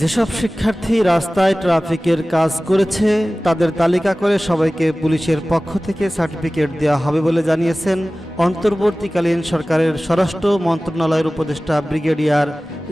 যেসব শিক্ষার্থী রাস্তায় ট্রাফিকের কাজ করেছে, তাদের তালিকা করে সবাইকে পুলিশের পক্ষ থেকে সার্টিফিকেট দেওয়া হবে বলে জানিয়েছেন অন্তর্বর্তীকালীন সরকারের স্বরাষ্ট্র মন্ত্রণালয়ের উপদেষ্টা ব্রিগেডিয়ার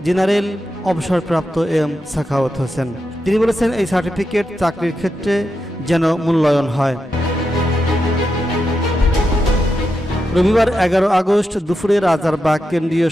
জেনারেল অবসরপ্রাপ্ত এম সাখাওয়াত হোসেন। তিনি বলেছেন, এই সার্টিফিকেট চাকরির ক্ষেত্রে যেন মূল্যায়ন হয়। রবিবার এগারো আগস্ট দুপুরে রাজারবাগ কেন্দ্রীয়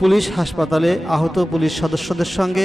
পুলিশ হাসপাতালে আহত পুলিশ সদস্যদের সঙ্গে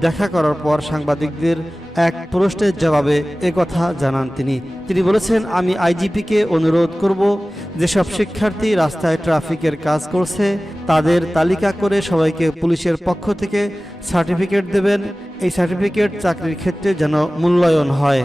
দেখা করার পর সাংবাদিকদের এক প্রশ্নের জবাবে একথা জানান তিনি। তিনি বলেছেন, আমি আইজিপিকে অনুরোধ করব, যেসব শিক্ষার্থী রাস্তায় ট্রাফিকের কাজ করছে, তাদের তালিকা করে সবাইকে পুলিশের পক্ষ থেকে সার্টিফিকেট দেবেন। এই সার্টিফিকেট চাকরির ক্ষেত্রে যেন মূল্যায়ন হয়।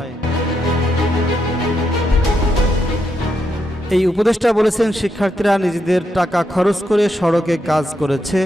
এই উপদেষ্টা বলেছেন, শিক্ষার্থীরা নিজেদের টাকা খরচ করে সড়কে কাজ করেছে,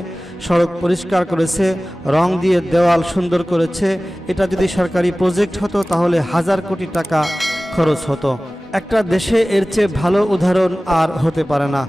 সড়ক পরিষ্কার করেছে, রং দিয়ে দেওয়াল সুন্দর করেছে। এটা যদি সরকারি প্রজেক্ট হতো, তাহলে হাজার কোটি টাকা খরচ হতো। একটা দেশে এর চেয়ে ভালো উদাহরণ আর হতে পারে না।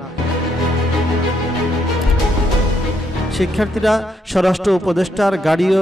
শিক্ষার্থীরা, স্বরাষ্ট্র উপদেষ্টার গাড়িও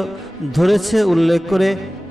ধরেছে, উল্লেখ করে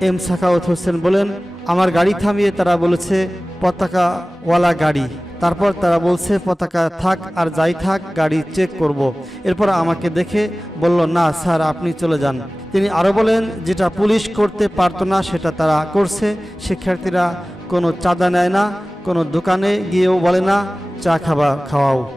এম সাখাওয়াত হোসেন বলেন, আমার গাড়ি থামিয়ে তারা বলেছে পতাকাওয়ালা গাড়ি। তারপর তারা বলছে, পতাকা থাক আর যাই থাক, গাড়ি চেক করব। এরপর আমাকে দেখে বলল, না স্যার, আপনি চলে যান। তিনি আরও বলেন, যেটা পুলিশ করতে পারতো না, সেটা তারা করছে। শিক্ষার্থীরা কোনো চাঁদা নেয় না, কোনো দোকানে গিয়েও বলে না, চা খাবা, খাওয়াও।